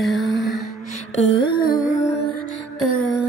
ooh, ooh, ooh.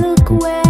look where